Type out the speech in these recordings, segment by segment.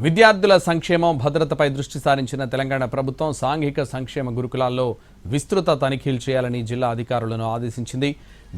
విద్యార్థుల సంక్షేమం భద్రతపై దృష్టి సారించిన తెలంగాణ ప్రభుత్వం సాంఘిక సంక్షేమ గురుకులాల్లో విస్తృత తనిఖీలు చేయాలని జిల్లా అధికారులను ఆదేశించింది.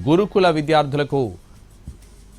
గురుకుల విద్యార్థులకు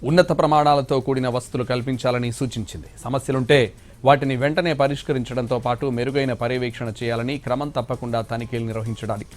ఉన్నత ప్రమాణాలతో కూడిన వసతులు కల్పించాలని సూచించింది. సమస్యలుంటే వాటిని వెంటనే పరిష్కరించడంతో పాటు మెరుగైన పర్యవేక్షణ చేయాలని క్రమం తప్పకుండా తనిఖీలు నిర్వహించడానికి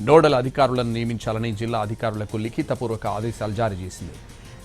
నోడల్ అధికారులను నియమించాలని జిల్లా అధికారులకు లిఖితపూర్వక ఆదేశాలు జారీ చేసింది.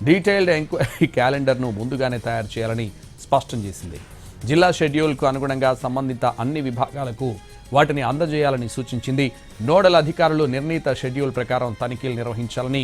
డీటెయిల్డ్ ఎంక్వైరీ క్యాలెండర్ను ముందుగానే తయారు చేయాలని స్పష్టం చేసింది. జిల్లా షెడ్యూల్కు అనుగుణంగా సంబంధిత అన్ని విభాగాలకు వాటిని అందజేయాలని సూచించింది. నోడల్ అధికారులు నిర్ణీత షెడ్యూల్ ప్రకారం తనిఖీలు నిర్వహించాలని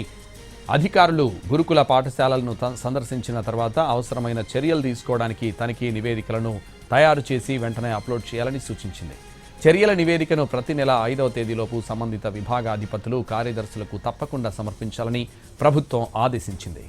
అధికారులు గురుకుల పాఠశాలలను సందర్శించిన తర్వాత అవసరమైన చర్యలు తీసుకోవడానికి తనిఖీ నివేదికలను తయారు చేసి వెంటనే అప్లోడ్ చేయాలని సూచించింది. చర్యల నివేదికను ప్రతి నెల ఐదవ తేదీలోపు సంబంధిత విభాగాధిపతులు కార్యదర్శులకు తప్పకుండా సమర్పించాలని ప్రభుత్వం ఆదేశించింది.